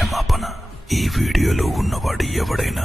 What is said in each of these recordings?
క్షమాపణ. ఈ వీడియోలో ఉన్నవాడు ఎవడైనా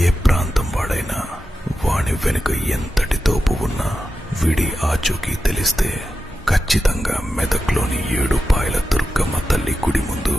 ఏ ప్రాంతం వాడైనా వాని వెనుక ఎంతటి తోపు ఉన్నా విడి ఆచూకీ తెలిస్తే ఖచ్చితంగా మెదక్లోని ఏడు పాయల దుర్గమ్మ తల్లి గుడి ముందు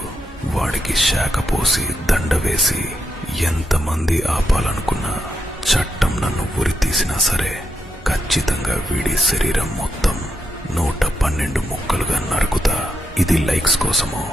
వాడికి శాఖ పోసి దండ వేసి ఎంతమంది ఆపాలనుకున్నా చట్టం నన్ను ఉరి తీసినా సరే ఖచ్చితంగా వీడి శరీరం మొత్తం నూట పన్నెండు ముక్కలుగా నరుకుతా. ఇది లైక్స్ కోసమో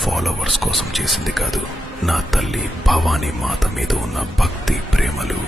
ఫాలోవర్స్ కోసం చేసింది కాదు. నా తల్లి భవానీ మాత మీద ఉన్న భక్తి ప్రేమలు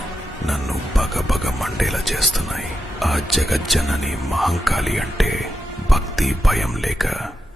నన్ను బగబగ మండేలా చేస్తున్నాయి. ఆ జగజ్జనని మహంకాళి అంటే భక్తి భయం లేక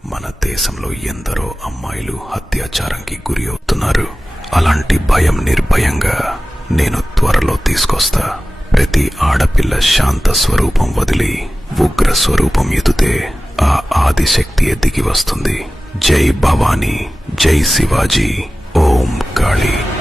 మన దేశంలో ఎందరో అమ్మాయిలు అత్యాచారంకి గురి అవుతున్నారు. అలాంటి భయం నిర్భయంగా నేను త్వరలో తీసుకొస్తా. ప్రతి ఆడపిల్ల శాంత స్వరూపం వదిలి ఉగ్ర స్వరూపం ఎదుతే ఆ ఆదిశక్తి దిగి వస్తుంది. జై భవానీ జై శివాజీ. ఓం కాళీ.